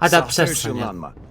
Hadi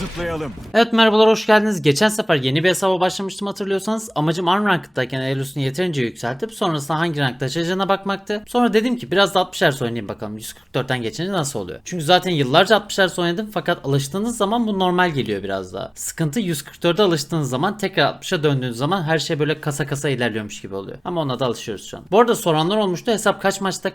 Zıplayalım. Evet merhabalar hoş geldiniz. Geçen sefer yeni bir hesaba başlamıştım hatırlıyorsanız. Amacım Unranked'dayken Elus'unu yeterince yükseltip sonrasında hangi rankta açacağına bakmaktı. Sonra dedim ki biraz da 60 Hz oynayayım bakalım 144'ten geçince nasıl oluyor. Çünkü zaten yıllarca 60 Hz oynadım fakat alıştığınız zaman bu normal geliyor biraz daha. Sıkıntı 144'e alıştığınız zaman tekrar 60'a döndüğünüz zaman her şey böyle kasa kasa ilerliyormuş gibi oluyor. Ama ona da alışıyoruz şu an. Bu arada soranlar olmuştu hesap kaç maçta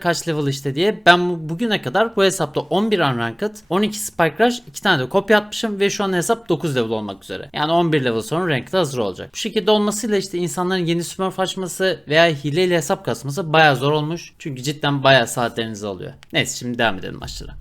kaç level işte diye. Ben bu- bugüne kadar bu hesapta 11 Unranked, 12 Spike Rush, 2 tane de kopya atmışım ve şu an hesap 9 level olmak üzere. Yani 11 level sonra ranked hazır olacak. Bu şekilde olmasıyla işte insanların yeni smurf açması veya hileyle hesap kasması baya zor olmuş. Çünkü cidden baya saatlerinizi alıyor. Neyse şimdi devam edelim maçlara.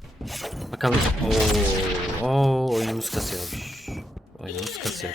Bakalım. Oo, oo oyunumuz kasıyor. Oyunumuz kasıyor.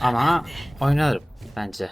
Ama oynarım bence.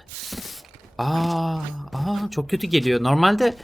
Aa, aa çok kötü geliyor. Normalde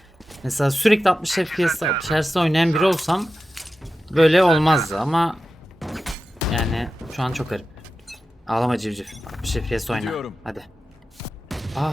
mesela sürekli 60 FPS içerisinde oynayan biri olsam böyle olmazdı ama yani şu an çok garip. Ağlama civciv. 60 FPS oyna. Gidiyorum. Hadi. Aa,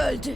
Öldü.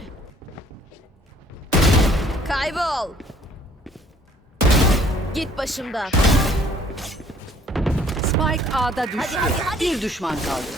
Kaybol. Git başımdan. Spike A'da düştü. Hadi, hadi, hadi. Bir düşman kaldı.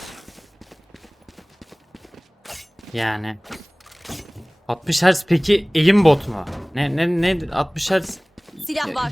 yani 60 Hz peki eğim bot mu? Ne ne ne 60 Hz Silah var.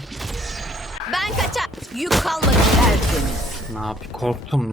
Ben kaçar. Yük kalmadı. Tertemiz. ne yapayım korktum.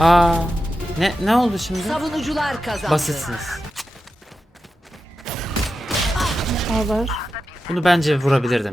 Aa ne ne oldu şimdi? Savunucular kazandı. Basitsiniz. Bunu bence vurabilirdim.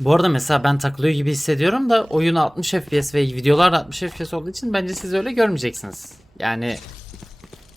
Bu arada mesela ben takılıyor gibi hissediyorum da oyun 60 FPS ve videolar da 60 FPS olduğu için bence siz öyle görmeyeceksiniz. Yani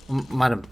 um- umarım.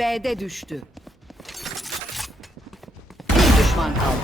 B'de düştü. Bir düşman kaldı.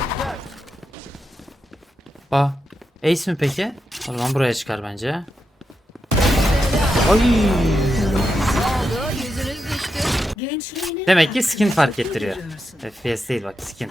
Aa, Ace mi peki? O zaman buraya çıkar bence. Ay. Yüzünüz düştü. Demek ki skin fark ettiriyor. FPS değil bak skin.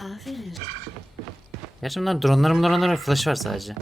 Gerçi bunlar dronların dronların flash var sadece.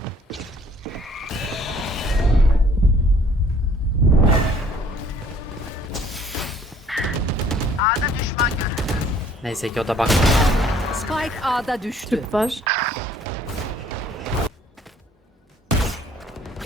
Neyse ki o da bak. Spike A'da düştü. var.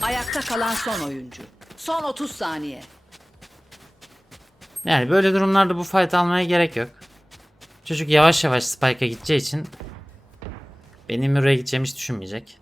Ayakta kalan son oyuncu. Son 30 saniye. Yani böyle durumlarda bu fight almaya gerek yok. Çocuk yavaş yavaş Spike'a gideceği için benim oraya gideceğimi hiç düşünmeyecek.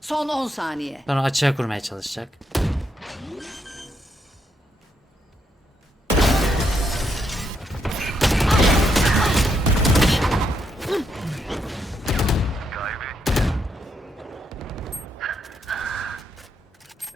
Son 10 saniye. Sonra açığa kurmaya çalışacak.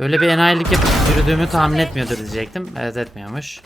Öyle bir enayilik yapıp yürüdüğümü tahmin etmiyordur diyecektim. Evet etmiyormuş.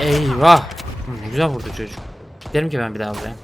Eyvah. Hı, güzel vurdu çocuk. Derim ki ben bir daha buraya.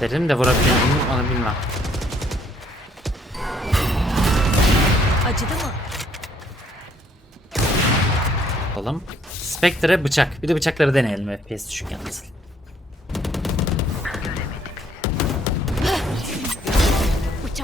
Derim de vurabilir miyim onu bilmem. Acıdı mı? Alalım. Spectre bıçak. Bir de bıçakları deneyelim FPS düşükken nasıl.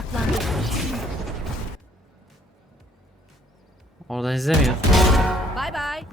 Bıçaklandı. Oradan izlemiyor. Bay bay.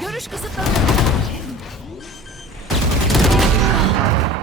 Görüş kısıtlanıyor.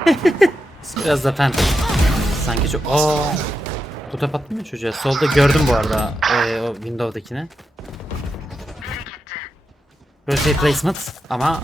Biraz da phantom. Sanki çok... Aa. Bu da patlıyor çocuğa? Solda gördüm bu arada ee, o Windows'dakini. Rotate placement ama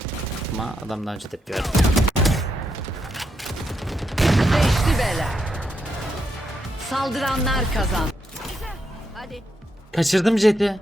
ama adam daha önce tepki verdi. Bela. Saldıranlar kazandı. Hadi. Kaçırdım jeti.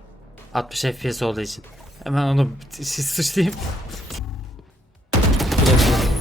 60 FPS olduğu için. Hemen onu sıçrayayım.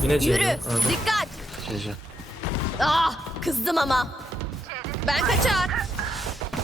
Yürü. Dikkat. Çocuğa. Ah kızdım ama. Ben kaçar.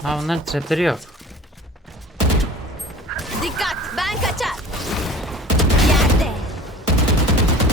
Ha bunların trapleri yok. Dikkat. Ben kaçar. Yerde.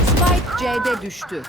Spike C'de düştü.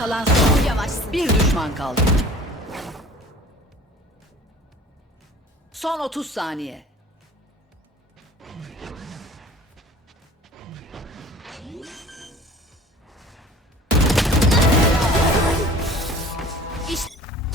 Kalan son. Yavaşsın. Bir düşman kaldı. Son 30 saniye.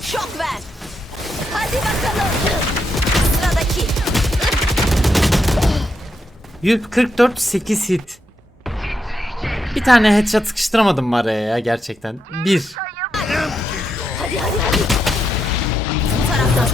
Şok ver. Hadi bakalım. Sıradaki. 144 8 hit. Tane headshot sıkıştıramadım mı araya ya gerçekten. Bir. Hadi hadi hadi. Bu taraftan.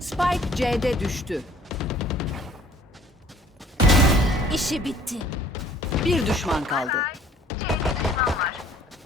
Spike C'de düştü. İşi bitti. Bir düşman kaldı.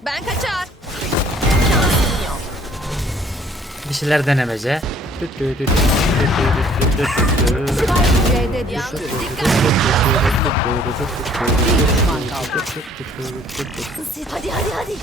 Ben kaçar. Bir şeyler denemece. Spike Yalnız dikkat. Hadi hadi hadi.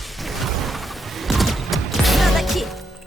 Sıradaki.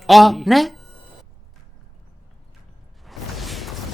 Aa ne?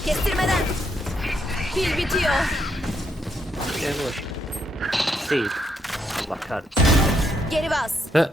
Kestirmeden. Pil bitiyor. Değil. Allah kahretsin. Geri bas. Hı.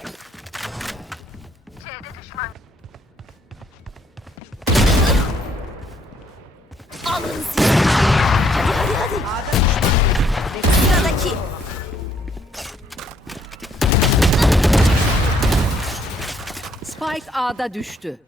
A'da düştü.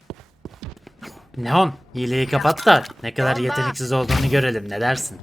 Neon hileyi kapat da ne kadar yeteneksiz olduğunu görelim ne dersin?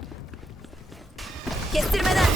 Kestirmeden.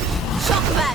Şok ver.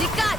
Dikkat.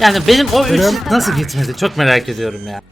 Yani benim o 3 hit nasıl gitmedi çok merak ediyorum ya.